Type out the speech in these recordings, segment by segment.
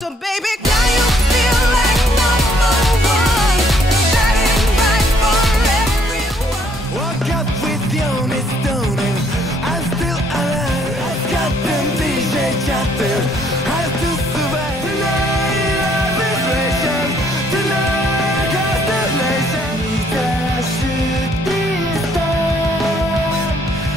So, Baby, can you?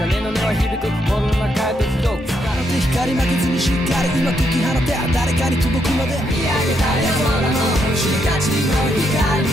鐘の音は響く心の中へと広く使って光負けずにしっかり今解き放て誰かに届くまで見上げたい空の死にたちの光。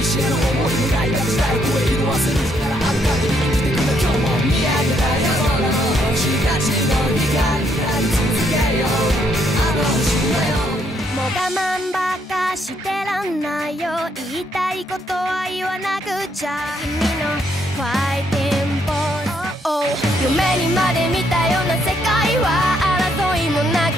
西への思いを描いた時代を声色あせる力あるか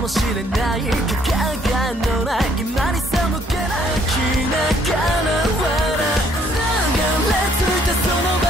かもしれない。かけがえのない今に寒けない気ながら笑う流れ着いたその場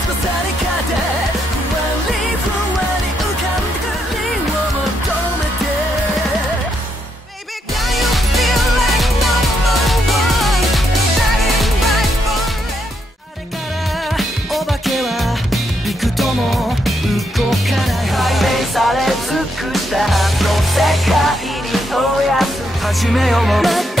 したはの世界におやす。始めよう。また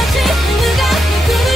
来る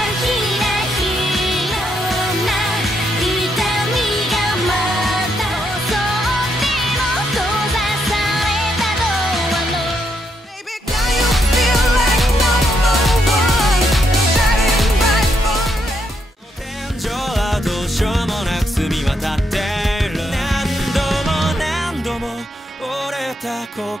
た心を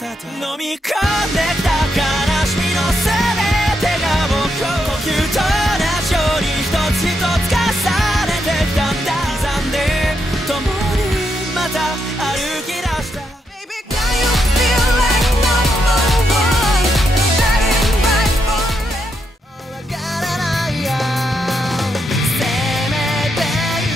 ただ飲み込んできた悲しみの全てが僕を呼吸と同じように一つ一つ重ねてきた。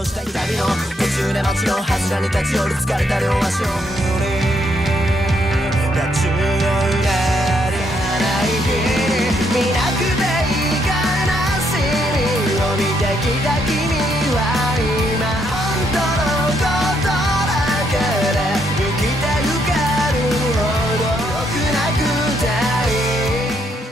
をしたいの途中で街の柱に立ち寄る疲れた両足を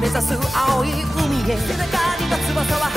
目指す青い海へ。背中には翼は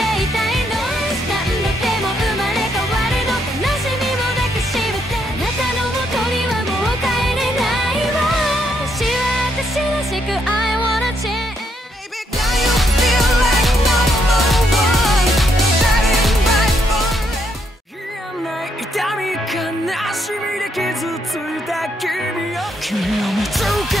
君を見つけ